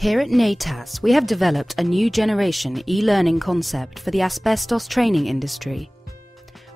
Here at NATAS, we have developed a new generation e-learning concept for the asbestos training industry.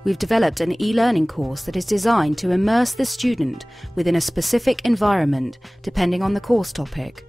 We've developed an e-learning course that is designed to immerse the student within a specific environment depending on the course topic.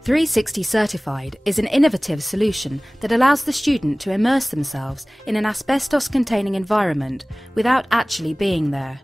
360 Certified is an innovative solution that allows the student to immerse themselves in an asbestos containing environment without actually being there.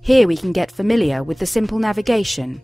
Here we can get familiar with the simple navigation.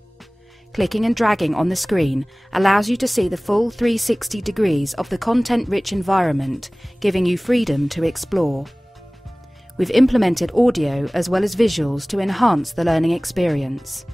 Clicking and dragging on the screen allows you to see the full 360 degrees of the content-rich environment, giving you freedom to explore. We've implemented audio as well as visuals to enhance the learning experience.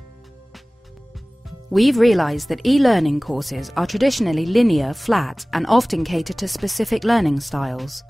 We've realised that e-learning courses are traditionally linear, flat and often cater to specific learning styles.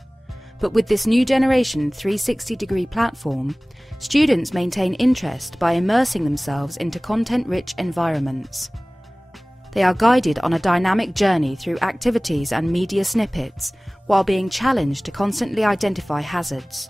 But with this new generation 360 degree platform, students maintain interest by immersing themselves into content rich environments. They are guided on a dynamic journey through activities and media snippets while being challenged to constantly identify hazards.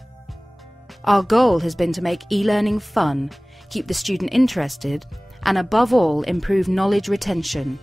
Our goal has been to make e learning fun, keep the student interested, and above all, improve knowledge retention.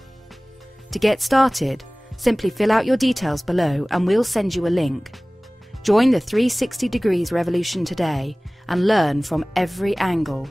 To get started, simply fill out your details below and we'll send you a link. Join the 360 Degrees revolution today and learn from every angle.